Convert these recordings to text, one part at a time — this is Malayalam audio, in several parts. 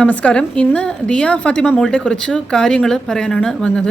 നമസ്കാരം. ഇന്ന് ദിയ ഫാത്തിമ മോളുടെ കുറച്ച് കാര്യങ്ങൾ പറയാനാണ് വന്നത്.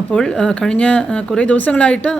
അപ്പോൾ കഴിഞ്ഞ കുറേ ദിവസങ്ങളായിട്ട്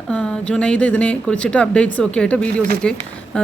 ജുനൈദ് ഇതിനെ കുറിച്ചിട്ട് അപ്ഡേറ്റ്സും ഒക്കെ ആയിട്ട് വീഡിയോസൊക്കെ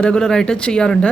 റെഗുലറായിട്ട് ചെയ്യാറുണ്ട്.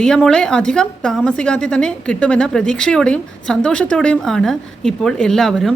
ദിയ മോളെ അധികം താമസിക്കാതെ തന്നെ കിട്ടുമെന്ന പ്രതീക്ഷയോടെയും സന്തോഷത്തോടെയും ആണ് ഇപ്പോൾ എല്ലാവരും.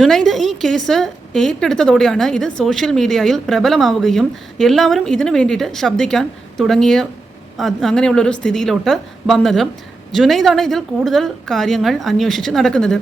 ജുനൈദ് ഈ കേസ് ഏറ്റെടുത്തതോടെയാണ് ഇത് സോഷ്യൽ മീഡിയയിൽ പ്രബലമാവുകയും എല്ലാവരും ഇതിനു വേണ്ടിയിട്ട് ശബ്ദിക്കാൻ തുടങ്ങിയ അങ്ങനെയുള്ളൊരു സ്ഥിതിയിലോട്ട് വന്നത്. ജുനൈദാണ് ഇതിൽ കൂടുതൽ കാര്യങ്ങൾ അന്വേഷിച്ച് നടക്കുന്നത്.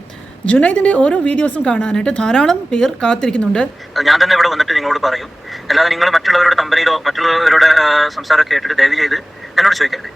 ജുനൈദിന്റെ ഓരോ വീഡിയോസും കാണാനായിട്ട് ധാരാളം പേർ കാത്തിരിക്കുന്നുണ്ട്. ഞാൻ തന്നെ ഇവിടെ വന്നിട്ട് നിങ്ങളോട് പറയും. അല്ലാതെ നിങ്ങൾ മറ്റുള്ളവരുടെ തമ്പനിയിലോ മറ്റുള്ളവരുടെ സംസാരം കേട്ടിട്ട് ദയവ് ചെയ്ത് എന്നോട് ചോദിക്കരുത്.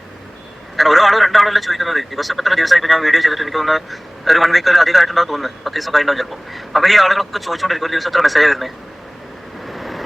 ഞാൻ ഒരാളോ ആളോ രണ്ടാളോ അല്ല ചോദിക്കുന്നത്. ദിവസം എത്ര ദിവസമായി ഇപ്പൊ ഞാൻ വീഡിയോ ചെയ്തിട്ട് എനിക്ക് തോന്നുന്നു ഒരു വൺ വീക്ക് അധികമായിട്ടുണ്ടാവും തോന്നുന്നു. പത്ത് ദിവസം കഴിഞ്ഞാൽ ചിലപ്പോൾ അപ്പൊ ഈ ആളുകളൊക്കെ ചോദിച്ചുകൊണ്ടിരിക്കും ഒരു ദിവസം എത്ര മെസ്സേജ് വരുന്നത്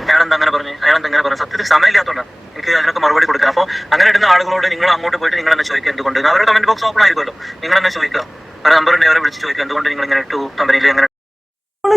അയാളെന്താ അങ്ങനെ പറഞ്ഞു? അയാളെന്താ അങ്ങനെ പറഞ്ഞു? സത്യത്തിൽ സമയമില്ലാത്തതുകൊണ്ടാണ് എനിക്ക് അതിനൊക്കെ മറുപടി കൊടുക്കാം. അപ്പോൾ അങ്ങനെ ഇടുന്ന ആളുകളോട് നിങ്ങൾ അങ്ങോട്ട് പോയിട്ട് നിങ്ങൾ തന്നെ ചോദിക്കുക എന്തുകൊണ്ട്? അവരുടെ കമന്റ് ബോക്സ് ഓപ്പൺ ആയിരിക്കുമല്ലോ. നിങ്ങൾ തന്നെ ചോദിക്കുക. അവരുടെ നമ്പർ ഉണ്ടെങ്കിൽ അവരെ വിളിച്ച് ചോദിക്കുക. എന്തുകൊണ്ട് നിങ്ങൾ ഇങ്ങനെ ഇട്ടു? കമ്പനിയിൽ അങ്ങനെ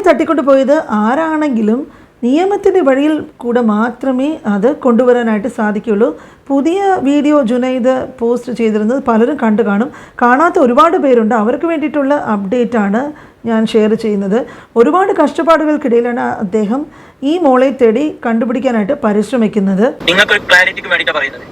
തട്ടിക്കൊണ്ട് പോയത് ആരാണെങ്കിലും നിയമത്തിന്റെ വഴിയിൽ കൂടെ മാത്രമേ അത് കൊണ്ടുവരാനായിട്ട് സാധിക്കുകയുള്ളൂ പുതിയ വീഡിയോ ജുനൈദ് പോസ്റ്റ് ചെയ്തിരുന്നത് പലരും കണ്ടു കാണും. കാണാത്ത ഒരുപാട് പേരുണ്ട്. അവർക്ക് വേണ്ടിയിട്ടുള്ള അപ്ഡേറ്റ് ആണ് ഞാൻ ഷെയർ ചെയ്യുന്നത്. ഒരുപാട് കഷ്ടപ്പാടുകൾക്കിടയിലാണ് അദ്ദേഹം ഈ മോളെ തേടി കണ്ടുപിടിക്കാനായിട്ട് പരിശ്രമിക്കുന്നത്. നിങ്ങൾക്ക് ക്ലാരിറ്റിക്ക് വേണ്ടിയിട്ടാണ് പറയുന്നത്.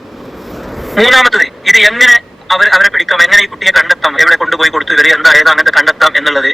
മൂന്നാമത്തത് ഇത് എങ്ങനെ അവരെ പിടിക്കാം? എങ്ങനെ ഈ കുട്ടിയെ കണ്ടെത്താം? എവിടെ കൊണ്ടുപോയി കൊടുത്തു? ഇവരെ എന്താ ഏതാ അങ്ങനത്തെ കണ്ടെത്താം എന്നുള്ളത്.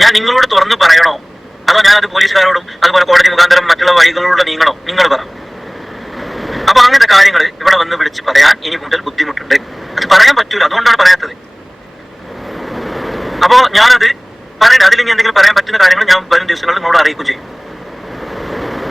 ഞാൻ നിങ്ങളോട് തുറന്നു പറയണോ? അതോ ഞാൻ അത് പോലീസുകാരോടും അതുപോലെ കോടതി മുഖാന്തരം മറ്റുള്ള വഴികളിലൂടെ നീങ്ങണോ? നിങ്ങൾ പറ. അപ്പൊ അങ്ങനത്തെ കാര്യങ്ങൾ ഇവിടെ വന്ന് വിളിച്ച് പറയാൻ ഇനി മുതൽ ബുദ്ധിമുട്ടുണ്ട്. അത് പറയാൻ പറ്റൂല. അതുകൊണ്ടാണ് പറയാത്തത്. അപ്പോ ഞാനത് പറയണ്ട. അതിൽ ഇനി എന്തെങ്കിലും പറയാൻ പറ്റുന്ന കാര്യങ്ങൾ ഞാൻ വരും ദിവസങ്ങളിൽ നിങ്ങളോട് അറിയിക്കും ചെയ്യും.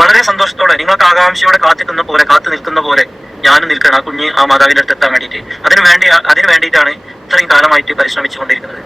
വളരെ സന്തോഷത്തോടെ നിങ്ങൾക്ക് ആകാംക്ഷയോടെ കാത്തിക്കുന്ന പോലെ കാത്തു നിൽക്കുന്ന പോലെ ഞാനും നിൽക്കണം. ആ കുഞ്ഞ് ആ മാതാവിന്റെ അടുത്ത് എത്താൻ വേണ്ടിയിട്ട്. അതിന് വേണ്ടി അതിന് വേണ്ടിയിട്ടാണ് ഇത്രയും കാലമായിട്ട് പരിശ്രമിച്ചുകൊണ്ടിരിക്കുന്നത്.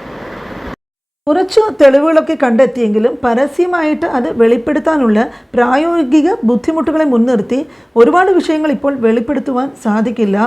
കുറച്ച് തെളിവുകളൊക്കെ കണ്ടെത്തിയെങ്കിലും പരസ്യമായിട്ട് അത് വെളിപ്പെടുത്താനുള്ള പ്രായോഗിക ബുദ്ധിമുട്ടുകളെ മുൻനിർത്തി ഒരുപാട് വിഷയങ്ങൾ ഇപ്പോൾ വെളിപ്പെടുത്തുവാൻ സാധിക്കില്ല.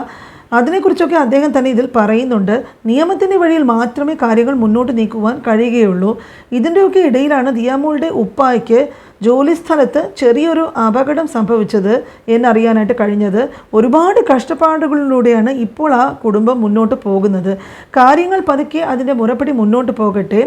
അതിനെക്കുറിച്ചൊക്കെ അദ്ദേഹം തന്നെ ഇതിൽ പറയുന്നുണ്ട്. നിയമത്തിന്റെ വഴിയിൽ മാത്രമേ കാര്യങ്ങൾ മുന്നോട്ട് നീക്കുവാൻ കഴിയുകയുള്ളൂ. ഇതിന്റെയൊക്കെ ഇടയിലാണ് ദിയാമോളുടെ ഉപ്പായ്ക്ക് ജോലിസ്ഥലത്ത് ചെറിയൊരു അപകടം സംഭവിച്ചത് എന്നറിയാനായിട്ട് കഴിഞ്ഞത്. ഒരുപാട് കഷ്ടപ്പാടുകളിലൂടെയാണ് ഇപ്പോൾ ആ കുടുംബം മുന്നോട്ട് പോകുന്നത്. കാര്യങ്ങൾ പതുക്കെ അതിന്റെ മുറപ്പടി മുന്നോട്ട് പോകട്ടെ.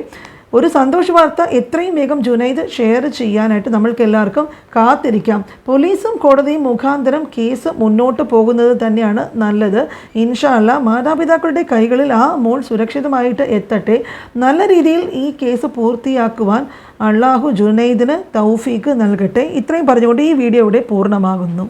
ഒരു സന്തോഷ വാർത്ത എത്രയും വേഗം ജുനൈദ് ഷെയർ ചെയ്യാനായിട്ട് നമ്മൾക്ക് എല്ലാവർക്കും കാത്തിരിക്കാം. പോലീസും കോടതിയും മുഖാന്തരം കേസ് മുന്നോട്ട് പോകുന്നത് തന്നെയാണ് നല്ലത്. ഇൻഷാല്ല മാതാപിതാക്കളുടെ കൈകളിൽ ആ മോൾ സുരക്ഷിതമായിട്ട് എത്തട്ടെ. നല്ല രീതിയിൽ ഈ കേസ് പൂർത്തിയാക്കുവാൻ അള്ളാഹു ജുനൈദിന് തൗഫീക്ക് നൽകട്ടെ. ഇത്രയും പറഞ്ഞുകൊണ്ട് ഈ വീഡിയോ ഇവിടെ പൂർണമാകുന്നു.